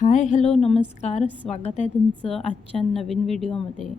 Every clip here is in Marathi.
हाय हॅलो नमस्कार. स्वागत आहे तुमचं आजच्या नवीन व्हिडिओमध्ये.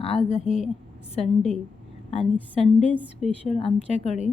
आज आहे संडे आणि संडे स्पेशल आमच्याकडे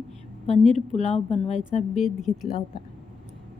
पनीर पुलाव बनवायचा बेत घेतला होता.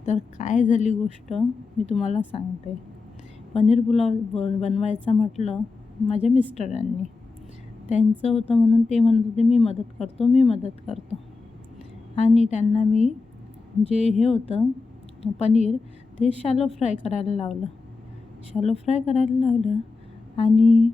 तर काय झाली गोष्ट मी तुम्हाला सांगते. पनीर पुलाव बनवायचा म्हटलं माझ्या मिस्टरांनी. त्यांचं होतं म्हणून ते म्हणत होते मी मदत करतो मी मदत करतो. आणि त्यांना मी जे हे होतं पनीर ते शॅलो फ्राय करायला लावलं. शॅलो फ्राय करायला लावलं आणि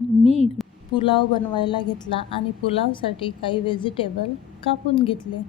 मी पुलाव बनवायला घेतला आणि पुलावसाठी काही व्हेजिटेबल कापून घेतले.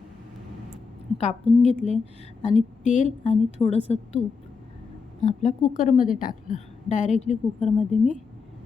कापून घेतले आणि तेल आणि थोडंसं तूप आपल्या कुकरमध्ये टाकलं. डायरेक्टली कुकरमध्ये मी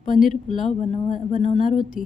पनीर पुलाव बनव बनवणार होती.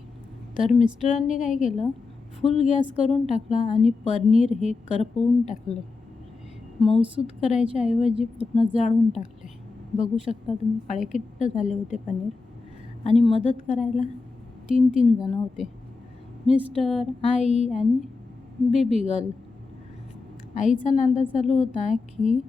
तर मिस्टरांनी काय केलं? फुल गॅस करून टाकला आणि पनीर हे करपवून टाकलं. मऊसूद करायच्या ऐवजी पूर्ण जाळून टाकले बघू शकता तुम्ही काळेकिट्ट झाले होते पनीर. आणि मदत करायला तीन तीन जणं होते. मिस्टर आई आणि बेबी गर्ल. आईचा नांदा चालू होता की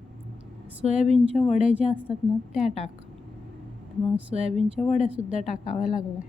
सोयाबीनच्या वड्या ज्या असतात ना त्या टाक. मग सोयाबीनच्या वड्यासुद्धा टाकाव्या लागल्या.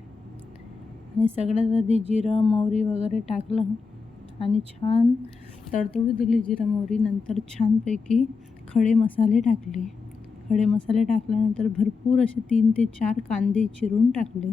आणि सगळ्यात आधी जिरं मोहरी वगैरे टाकलं. आणि छान तडतडू दिली जिरा मोहरी. नंतर छानपैकी खडे मसाले टाकले. खडे मसाले टाकल्यानंतर भरपूर असे तीन ते चार कांदे चिरून टाकले.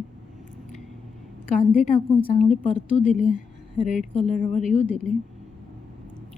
कांदे टाकून चांगले परतू दिले. रेड कलरवर येऊ दिले.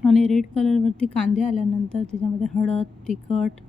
आणि रेड कलरवरती कांदे आल्यानंतर त्याच्यामध्ये हळद तिखट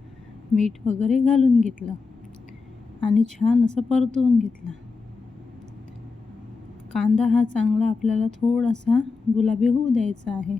मीठ वगैरे घालून घेतलं. आणि छान असं परतवून घेतलं. कांदा हा चांगला आपल्याला थोडासा गुलाबी होऊ द्यायचा आहे.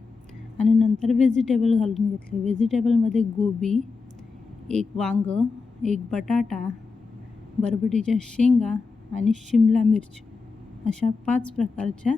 आणि नंतर व्हेजिटेबल घालून घेतले. व्हेजिटेबलमध्ये गोबी एक वांगं एक बटाटा बरबटीच्या शेंगा आणि शिमला मिर्च अशा पाच प्रकारच्या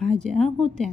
भाज्या होत्या.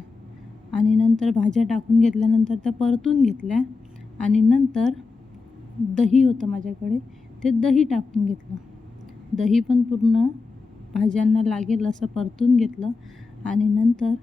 आणि नंतर भाज्या टाकून घेतल्यानंतर त्या परतून घेतल्या. आणि नंतर दही होतं माझ्याकडे. ते दही टाकून घेतलं. दही पण पूर्ण भाज्यांना लागेल असं परतून घेतलं आणि नंतर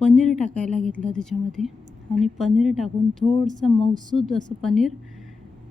पनीर टाकायला घेतलं त्याच्यामध्ये. आणि पनीर टाकून थोडंसं मौसूद असं पनीर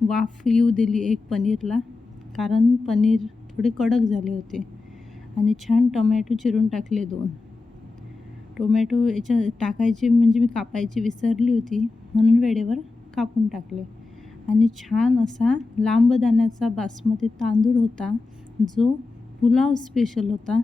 वाफ येऊ दिली एक पनीरला. कारण पनीर थोडे कडक झाले होते. आणि छान टोमॅटो चिरून टाकले दोन. टोमॅटो याच्या टाकायची म्हणजे मी कापायची विसरली होती. म्हणून वेळेवर कापून टाकले. आणि छान असा लांब दाण्याचा बासमती तांदूळ होता जो पुलाव स्पेशल होता.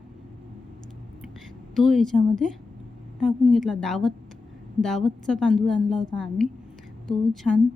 तो याच्यामध्ये टाकून घेतला. दावत दावतचा तांदूळ आणला होता आम्ही. तो छान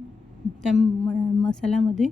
त्या म मसाल्यामध्ये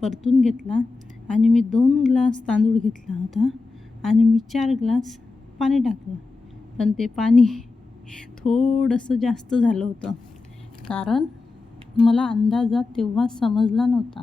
परतून घेतला आणि मी दोन ग्लास तांदूळ घेतला होता आणि मी चार ग्लास पाणी टाकलं. पण ते पाणी थोडंसं जास्त झालं होतं. कारण मला अंदाजा तेव्हा समजला नव्हता.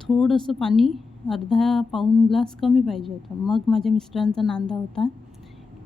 थोडंसं पाणी अर्धा पाऊण ग्लास कमी पाहिजे होता. मग माझ्या मिस्टरांचा नांदा होता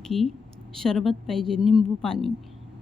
की शरबत पाहिजे निंबू पाणी.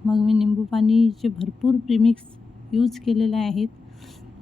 मग मी निंबू पाणीचे भरपूर प्रिमिक्स यूज केलेले आहेत.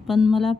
पण मला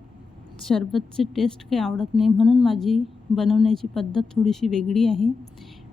शरबतची टेस्ट काही आवडत नाही म्हणून माझी बनवण्याची पद्धत थोडीशी वेगळी आहे.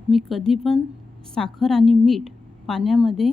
मी कधी पण साखर आणि मीठ पाण्यामध्ये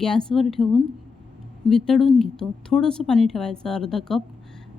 गॅसवर ठेवून वितळून घेतो. थोडंसं पाणी ठेवायचं अर्धा कप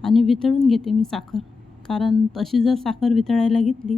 आणि वितळून घेते मी साखर. कारण तशी जर साखर वितळायला घेतली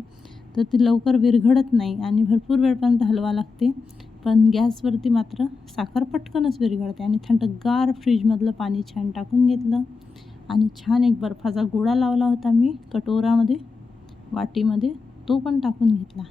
तर ती लवकर विरघळत नाही आणि भरपूर वेळपर्यंत हलवा लागते. पण गॅसवरती मात्र साखर पटकनच विरघळते आणि थंडगार फ्रीजमधलं पाणी छान टाकून घेतलं. आणि छान एक बर्फाचा गोळा लावला होता मी कटोरामध्ये वाटीमध्ये तो पण टाकून घेतला.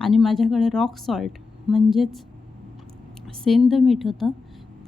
आणि माझ्याकडे रॉक सॉल्ट म्हणजेच सेंद मीठ होतं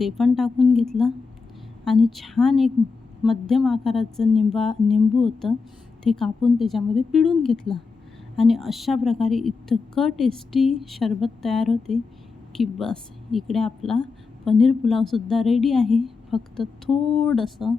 ते पण टाकून घेतलं. आणि छान एक मध्यम आकाराचं निंबा निंबू होतं. ते कापून त्याच्यामध्ये पिळून घेतलं. आणि अशा प्रकारे इतकं टेस्टी शरबत तयार होते की बस इकडे आपला पनीर पुलावसुद्धा रेडी आहे. फक्त थोडंसं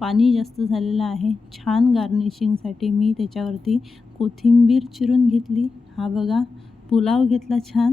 पाणी जास्त झालेलं आहे. छान गार्निशिंगसाठी मी त्याच्यावरती कोथिंबीर चिरून घेतली. हा बघा पुलाव घेतला छान.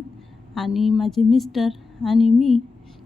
आणि माझे मिस्टर आणि मी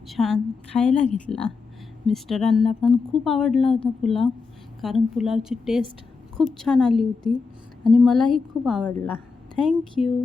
छान खायला घेतला. मिस्टरांना पण खूप आवडला होता पुलाव. कारण पुलावची टेस्ट खूप छान आली होती आणि मलाही खूप आवडला. थँक्यू